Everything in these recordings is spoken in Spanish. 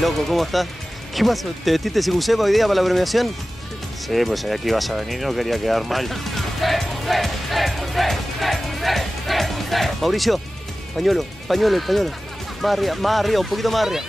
Loco, ¿cómo estás? ¿Qué pasó? ¿Te vestiste Sicusepa hoy día para la premiación? Sí, pues sabía que ibas a venir, no quería quedar mal. Mauricio, pañuelo, pañuelo, el pañuelo. Más arriba, más arriba, un poquito más arriba.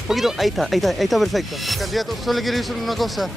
Un poquito, ahí está, ahí está, ahí está perfecto. Candidato, solo quiero decir una cosa.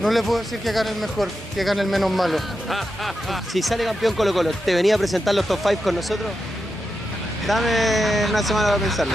No le puedo decir que gane el mejor, que gane el menos malo. Si sale campeón Colo Colo, ¿te venía a presentar los top 5 con nosotros? Dame una semana para pensarlo.